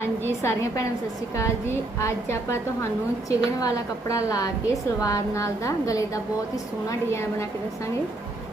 ਹਾਂਜੀ, ਸਾਰੀਆਂ ਭੈਣਾਂ ਸਤਿ ਸ਼੍ਰੀ ਅਕਾਲ ਜੀ। ਅੱਜ ਆਪਾਂ ਤੁਹਾਨੂੰ ਚਿਕਨ ਵਾਲਾ ਕੱਪੜਾ ਲਾ ਕੇ ਸਲਵਾਰ ਨਾਲ ਦਾ, ਗਲੇ ਦਾ ਬਹੁਤ ਹੀ ਸੋਹਣਾ ਡਿਜ਼ਾਈਨ ਬਣਾ ਕੇ ਦੱਸਾਂਗੇ।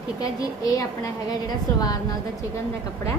ਠੀਕ ਹੈ ਜੀ, ਇਹ ਆਪਣਾ ਹੈਗਾ ਜਿਹੜਾ ਸਲਵਾਰ ਨਾਲ ਦਾ ਚਿਕਨ ਦਾ ਕੱਪੜਾ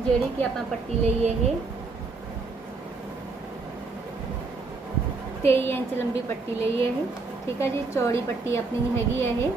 ਜਿਹੜੀ ਕਿ ਆਪਾਂ ਪੱਟੀ ਲਈ ਇਹ। 23 ਇੰਚ ਲੰਬੀ ਪੱਟੀ ਲਈ ਇਹ। ਠੀਕ ਹੈ ਜੀ, ਚੌੜੀ ਪੱਟੀ ਆਪਣੀ ਹੈਗੀ ਹੈ ਇਹ।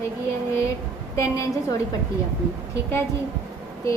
ਹੈਗੀ ਇਹ 3 ਇੰਚ ਚੌੜੀ ਪੱਟੀ ਆਪਣੀ। ਠੀਕ ਹੈ ਜੀ, ਤੇ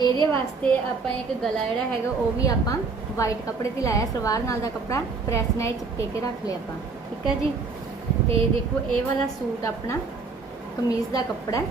ਇਹਦੇ ਵਾਸਤੇ ਆਪਾਂ ਇੱਕ ਗਲਾ ਜਿਹੜਾ ਹੈਗਾ, ਉਹ ਵੀ ਆਪਾਂ ਵਾਈਟ ਕੱਪੜੇ ਤੇ ਲਾਇਆ, ਸਲਵਾਰ ਨਾਲ ਦਾ ਕੱਪੜਾ ਪ੍ਰੈਸ ਨਾਲ ਹੀ ਚਿਪਕੇ ਕੇ ਰੱਖ ਲਿਆ ਆਪਾਂ। ਠੀਕ ਹੈ ਜੀ? ਤੇ ਦੇਖੋ, ਇਹ ਵਾਲਾ ਸੂਟ ਆਪਣਾ ਕਮੀਜ਼ ਦਾ ਕੱਪੜਾ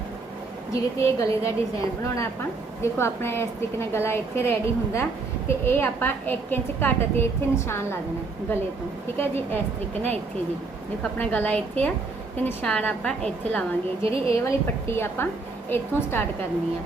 ਜਿਹਦੇ ਤੇ ਇਹ ਗਲੇ ਦਾ ਡਿਜ਼ਾਈਨ ਬਣਾਉਣਾ ਆਪਾਂ। ਦੇਖੋ, ਆਪਣਾ ਇਸ ਤਰੀਕੇ ਨਾਲ ਗਲਾ ਇੱਥੇ ਰੈਡੀ ਹੁੰਦਾ ਤੇ ਇਹ ਆਪਾਂ 1 ਇੰਚ ਘੱਟ ਤੇ ਇੱਥੇ ਨਿਸ਼ਾਨ ਲਾ ਦੇਣਾ ਗਲੇ ਤੋਂ। ਠੀਕ ਹੈ ਜੀ? ਇਸ ਤਰੀਕੇ ਨਾਲ ਇੱਥੇ ਜੀ। ਦੇਖੋ, ਆਪਣਾ ਗਲਾ ਇੱਥੇ ਆ ਤੇ ਨਿਸ਼ਾਨ ਆਪਾਂ ਇੱਥੇ ਲਾਵਾਂਗੇ। ਜਿਹੜੀ ਇਹ ਵਾਲੀ ਪੱਟੀ ਆਪਾਂ ਇੱਥੋਂ ਸਟਾਰਟ ਕਰਨੀ ਆ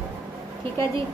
ਠੀਕ ਹੈ ਜੀ?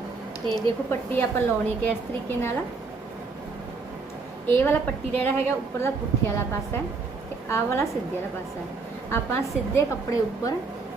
ਤੇ ਦੇਖੋ ਪੱਟੀ ਆਪਾਂ ਲਾਉਣੀ ਕਿ ਇਸ ਤਰੀਕੇ ਨਾਲ? ਇਹ ਵਾਲਾ ਪੱਟੀ ਜਿਹੜਾ ਹੈਗਾ ਉੱਪਰ ਦਾ ਪੁੱਠੇ ਵਾਲਾ ਪਾਸਾ ਹੈ ਤੇ ਆਹ ਵਾਲਾ ਸਿੱਧੇ ਵਾਲਾ ਪਾਸਾ ਆਪਾਂ ਸਿੱਧੇ ਕੱਪੜੇ ਉੱਪਰ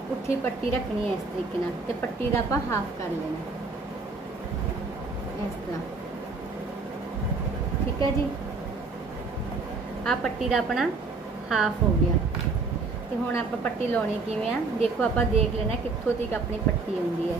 ਪੁੱਠੀ ਪੱਟੀ ਰੱਖਣੀ ਹੈ ਇਸ ਤਰੀਕੇ ਨਾਲ ਤੇ ਪੱਟੀ ਦਾ ਆਪਾਂ ਹਾਫ ਕਰ ਲੈਣਾ ਇਸ ਤਰ੍ਹਾਂ। ਠੀਕ ਹੈ ਜੀ? ਆ ਪੱਟੀ ਦਾ ਆਪਣਾ ਹਾਫ ਹੋ ਗਿਆ। ਤੇ ਹੁਣ ਆਪਾਂ ਪੱਟੀ ਲਾਉਣੀ ਕਿਵੇਂ ਆ? ਦੇਖੋ ਆਪਾਂ ਦੇਖ ਲੈਣਾ ਕਿੱਥੋਂ ਤੱਕ ਆਪਣੀ ਪੱਟੀ ਆਉਂਦੀ ਹੈ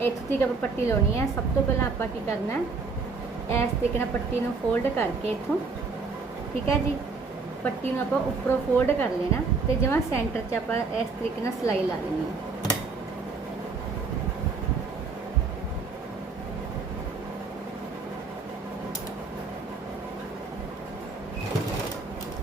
ਇਹ ਇੱਥੇ ਤੱਕ ਆਪਾਂ ਪੱਟੀ ਲਾਉਣੀ ਹੈ। ਸਭ ਤੋਂ ਪਹਿਲਾਂ ਆਪਾਂ ਕੀ ਕਰਨਾ ਹੈ? ਇਸ ਤਰੀਕੇ ਨਾਲ ਪੱਟੀ ਨੂੰ ਫੋਲਡ ਕਰਕੇ ਇੱਥੋਂ, ਠੀਕ ਹੈ ਜੀ? ਪੱਟੀ ਨੂੰ ਆਪਾਂ ਉੱਪਰੋਂ ਫੋਲਡ ਕਰ ਲੈਣਾ ਤੇ ਜਿਵੇਂ ਸੈਂਟਰ 'ਚ ਆਪਾਂ ਇਸ ਤਰੀਕੇ ਨਾਲ ਸਲਾਈ ਲਾ ਲੈਣੀ ਹੈ।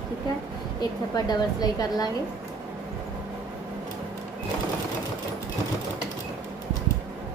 ਠੀਕ ਹੈ? ਇੱਥੇ ਆਪਾਂ ਡਬਲ ਸਲਾਈ ਕਰ ਲਾਂਗੇ।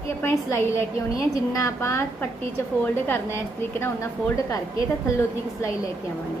ਇਹ ਆਪਾਂ ਇਹ ਸਲਾਈ ਲੈ ਕੇ ਆਉਣੀ ਹੈ, ਜਿੰਨਾ ਆਪਾਂ ਪੱਟੀ 'ਚ ਫੋਲਡ ਕਰਨਾ ਹੈ, ਇਸ ਤਰੀਕੇ ਨਾਲ ਉਹਨਾਂ ਫੋਲਡ ਕਰਕੇ ਤੇ ਥੱਲੋਂ ਦੀ ਸਲਾਈ ਲੈ ਕੇ ਆਵਾਂਗੇ।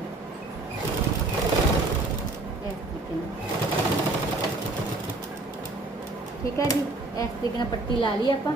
ਇਸ ਤਰੀਕੇ ਨਾਲ। ਠੀਕ ਹੈ ਜੀ, ਇਸ ਤਰੀਕੇ ਨਾਲ ਪੱਟੀ ਲਾ ਲਈ ਆਪਾਂ।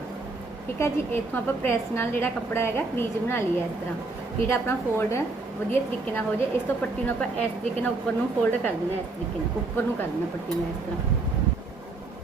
ਠੀਕ ਹੈ ਜੀ, ਇੱਥੋਂ ਆਪਾਂ ਪ੍ਰੈਸ ਨਾਲ ਜਿਹੜਾ ਕੱਪੜਾ ਹੈਗਾ ਕਰੀਜ ਬਣਾ ਲਈ ਹੈ ਇਸ ਤਰ੍ਹਾਂ। ਜਿਹੜਾ ਆਪਣਾ ਫੋਲਡ ਵਧੀਆ ਤਰੀਕੇ ਨਾਲ ਹੋ ਜਾਏ ਇਸ ਤੋਂ ਪੱਟੀ ਨੂੰ ਆਪਾਂ ਇਸ ਤਰੀਕੇ ਨਾਲ ਉੱਪਰ ਨੂੰ ਫੋਲਡ ਕਰ ਦੇਣਾ, ਇਸ ਤਰੀਕੇ ਨਾਲ। ਉੱਪਰ ਨੂੰ ਕਰ ਦੇਣਾ ਪੱਟੀ ਨੂੰ ਇਸ ਤਰ੍ਹਾਂ।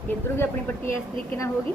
ਇੱਧਰੋਂ ਵੀ ਆਪਣੀ ਪੱਟੀ ਇਸ ਤਰੀਕੇ ਨਾਲ ਹੋਗੀ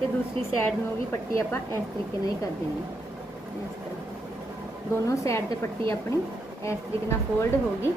ਤੇ ਦੂਸਰੀ ਸਾਈਡ ਨੂੰ ਵੀ ਪੱਟੀ ਆਪਾਂ ਇਸ ਤਰੀਕੇ ਨਾਲ ਹੀ ਕਰ ਦੇਣੀ ਹੈ। ਇਸ ਤਰ੍ਹਾਂ। ਦੋਨੋਂ ਸਾਈਡ ਤੇ ਪੱਟੀ ਆਪਣੀ ਇਸ ਤਰੀਕੇ ਨਾਲ ਫੋਲਡ ਹੋ ਗਈ।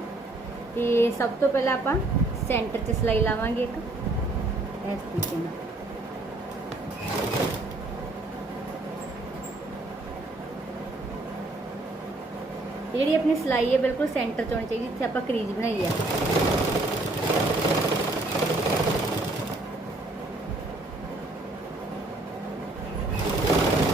ਤੇ ਸਭ ਤੋਂ ਪਹਿਲਾਂ ਆਪਾਂ ਸੈਂਟਰ 'ਚ ਸਲਾਈ ਲਾਵਾਂਗੇ ਇੱਕ। ਇਸ ਤਰੀਕੇ ਨਾਲ। ਜਿਹੜੀ ਆਪਣੀ ਸਲਾਈ ਹੈ, ਬਿਲਕੁਲ ਸੈਂਟਰ 'ਚ ਹੋਣੀ ਚਾਹੀਦੀ, ਜਿੱਥੇ ਆਪਾਂ ਕਰੀਜ਼ ਬਣਾਈ ਹੈ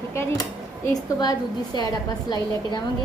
ਠੀਕ ਹੈ ਜੀ ਇਸ ਤੋਂ ਬਾਅਦ ਦੂਜੀ ਸਾਈਡ ਆਪਾਂ ਸਲਾਈ ਲੈ ਕੇ ਜਾਵਾਂਗੇ।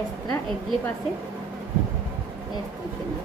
ਇਸ ਤਰ੍ਹਾਂ ਇਧਰਲੇ ਪਾਸੇ। ਇਸ ਤਰ੍ਹਾਂ ਨਾਲ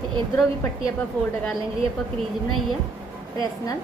ਤੇ ਇਧਰੋਂ ਵੀ ਪੱਟੀ ਆਪਾਂ ਫੋਲਡ ਕਰ ਲੈਣੀ ਜਿਹੜੀ ਆਪਾਂ ਕਰੀਜ਼ ਬਣਾਈ ਆ ਪ੍ਰੈਸ ਨਾਲ।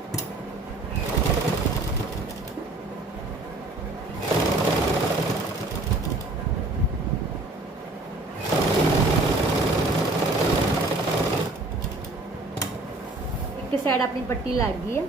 ਇੱਕ ਸਾਈਡ ਆਪਣੀ ਪੱਟੀ ਲੱਗ ਗਈ ਹੈ।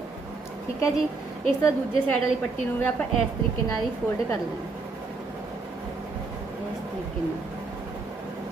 ਠੀਕ ਹੈ ਜੀ? ਇਸ ਤੋਂ ਦੂਜੇ ਸਾਈਡ ਵਾਲੀ ਪੱਟੀ ਨੂੰ ਵੀ ਆਪਾਂ ਇਸ ਤਰੀਕੇ ਨਾਲ ਹੀ ਫੋਲਡ ਕਰ ਲੈਣਾ ਇਸ ਤਰੀਕੇ ਨਾਲ।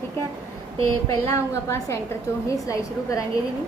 ਠੀਕ ਹੈ? ਤੇ ਪਹਿਲਾਂ ਉਹ ਆਪਾਂ ਸੈਂਟਰ ਚੋਂ ਹੀ ਸਿਲਾਈ ਸ਼ੁਰੂ ਕਰਾਂਗੇ ਇਹਦੀ ਵੀ।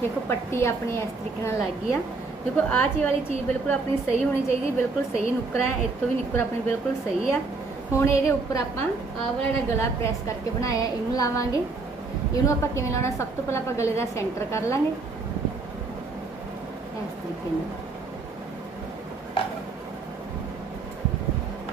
ਦੇਖੋ, ਪੱਟੀ ਆਪਣੀ ਇਸ ਤਰੀਕੇ ਨਾਲ ਲੱਗ ਗਈ ਆ। ਦੇਖੋ, ਆਹ ਚੀਜ਼ ਵਾਲੀ ਚੀਜ਼ ਬਿਲਕੁਲ ਆਪਣੀ ਸਹੀ ਹੋਣੀ ਚਾਹੀਦੀ, ਬਿਲਕੁਲ ਸਹੀ ਨੁਕਰਾ ਹੈ ਇੱਥੋਂ ਵੀ ਨਿੱਕਰ ਆਪਣੀ ਬਿਲਕੁਲ ਸਹੀ ਆ। ਹੁਣ ਇਹਦੇ ਉੱਪਰ ਆਪਾਂ ਆਹ ਵਾਲਾ ਜਿਹੜਾ ਗਲਾ ਪ੍ਰੈਸ ਕਰਕੇ ਬਣਾਇਆ, ਇਹਨੂੰ ਲਾਵਾਂਗੇ। ਇਹਨੂੰ ਆਪਾਂ ਕਿਵੇਂ ਲਾਉਣਾ? ਸਭ ਤੋਂ ਪਹਿਲਾਂ ਆਪਾਂ ਗਲੇ ਦਾ ਸੈਂਟਰ ਕਰ ਲਾਂਗੇ। ਇਸ ਤਰੀਕੇ ਨਾਲ।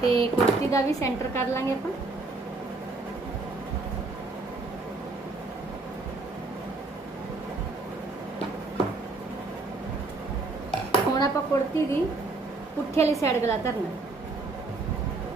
ਤੇ ਕੁਰਤੀ ਦਾ ਵੀ ਸੈਂਟਰ ਕਰ ਲਾਂਗੇ ਆਪਾਂ। ਆਪਾਂ ਕੁੜਤੀ ਦੀ ਪੁੱਠੇ ਵਾਲੀ ਸਾਈਡ ਗਲਾ ਧਰਨਾ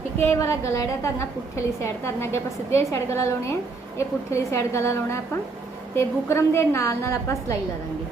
ਠੀਕ ਹੈ ਇਹ ਵਾਲਾ ਗਲਾ ਜਿਹੜਾ ਧਰਨਾ ਪੁੱਠੇ ਵਾਲੀ ਸਾਈਡ ਧਰਨਾ ਅੱਗੇ ਆਪਾਂ ਸਿੱਧੇ ਸਾਈਡ ਗਲਾ ਲਾਉਣੇ ਆ ਇਹ ਪੁੱਠੇ ਵਾਲੀ ਸਾਈਡ ਗਲਾ ਲਾਉਣਾ ਆਪਾਂ ਤੇ ਬੁਕਰਮ ਦੇ ਨਾਲ ਨਾਲ ਆਪਾਂ ਸਲਾਈ ਲਾ ਦਾਂਗੇ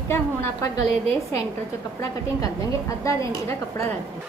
ਠੀਕ ਹੈ ਹੁਣ ਆਪਾਂ ਗਲੇ ਦੇ ਸੈਂਟਰ 'ਚ ਕੱਪੜਾ ਕਟਿੰਗ ਕਰ ਦਾਂਗੇ ਅੱਧਾ ਇੰਚ ਦਾ ਕੱਪੜਾ ਰੱਖ ਕੇ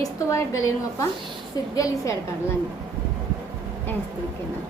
ਇਸ ਤੋਂ ਬਾਅਦ ਗਲੇ ਨੂੰ ਆਪਾਂ ਸਿੱਧੇ ਵਾਲੀ ਸਾਈਡ ਕਰ ਲਾਂਗੇ। ਇਸ ਤਰੀਕੇ ਨਾਲ।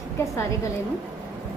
ਠੀਕ ਹੈ, ਸਾਰੇ ਗਲੇ ਨੂੰ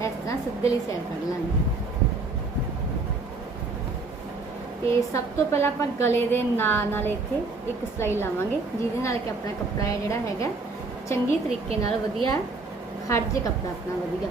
ਇਸ ਤਰ੍ਹਾਂ ਸਿੱਧੇ ਵਾਲੀ ਸਾਈਡ ਕਰ ਲਾਂਗੇ। ਤੇ ਸਭ ਤੋਂ ਪਹਿਲਾਂ ਆਪਾਂ ਗਲੇ ਦੇ ਨਾਲ ਨਾਲ ਇੱਥੇ ਇੱਕ ਸਲਾਈ ਲਾਵਾਂਗੇ, ਜਿਹਦੇ ਨਾਲ ਕਿ ਆਪਣਾ ਕੱਪੜਾ ਜਿਹੜਾ ਹੈਗਾ ਚੰਗੀ ਤਰੀਕੇ ਨਾਲ ਵਧੀਆ ਖੜ ਜੇ ਕੱਪੜਾ ਆਪਣਾ ਵਧੀਆ।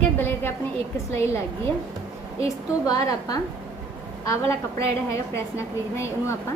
ਠੀਕ ਹੈ ਗਲੇ ਤੇ ਆਪਣੀ ਇੱਕ ਸਲਾਈ ਲੱਗ ਗਈ ਹੈ ਇਸ ਤੋਂ ਬਾਅਦ ਆਪਾਂ ਆਹ ਵਾਲਾ ਕੱਪੜਾ ਜਿਹੜਾ ਹੈਗਾ ਪ੍ਰੈਸ ਨਾਲ ਖਰੀਦਣਾ ਹੈ ਉਹਨੂੰ ਆਪਾਂ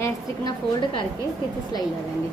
ਇਸ ਤਰੀਕੇ ਨਾਲ ਫੋਲਡ ਕਰਕੇ ਫਿਰ ਤੇ ਸਲਾਈ ਲਾ ਦਾਂਗੇ।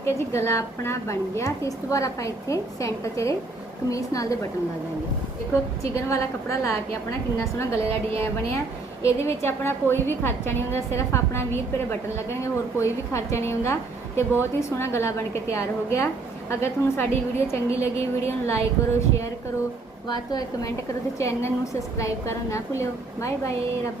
ਠੀਕ ਹੈ ਜੀ, ਗਲਾ ਆਪਣਾ ਬਣ ਗਿਆ ਤੇ ਇਸ ਤੋਂ ਬਾਅਦ ਆਪਾਂ ਇੱਥੇ ਸੈਂਟਰ 'ਚ ਇਹਦੇ ਕਮੀਜ਼ ਨਾਲ ਦੇ ਬਟਨ ਲਾ ਦਾਂਗੇ। ਦੇਖੋ, ਚਿਕਨ ਵਾਲਾ ਕੱਪੜਾ ਲਾ ਕੇ ਆਪਣਾ ਕਿੰਨਾ ਸੋਹਣਾ ਗਲੇ ਦਾ ਡਿਜ਼ਾਈਨ ਬਣਿਆ। ਇਹਦੇ ਵਿੱਚ ਆਪਣਾ ਕੋਈ ਵੀ ਖਰਚਾ ਨਹੀਂ ਹੁੰਦਾ, ਸਿਰਫ ਆਪਣਾ 20 ਰੁਪਏ ਦੇ ਬਟਨ ਲੱਗਣਗੇ, ਹੋਰ ਕੋਈ ਵੀ ਖਰਚਾ ਨਹੀਂ ਹੁੰਦਾ ਤੇ ਬਹੁਤ ਹੀ ਸੋਹਣਾ ਗਲਾ ਬਣ ਕੇ ਤਿਆਰ ਹੋ ਗਿਆ। ਅਗਰ ਤੁਹਾਨੂੰ ਸਾਡੀ ਵੀਡੀਓ ਚੰਗੀ ਲੱਗੀ, ਵੀਡੀਓ ਨੂੰ ਲਾਈਕ ਕਰੋ ਸ਼ੇਅਰ ਕਰੋ, ਵੱਧ ਤੋਂ ਵੱਧ ਕਮੈਂਟ ਕਰੋ ਤੇ ਚੈਨਲ ਨੂੰ ਸਬਸਕ੍ਰਾਈਬ ਕਰਨਾ ਨਾ ਭੁੱਲਿਓ। ਬਾਏ ਬਾਏ ਰੱਬ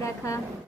ਰਾਖਾ।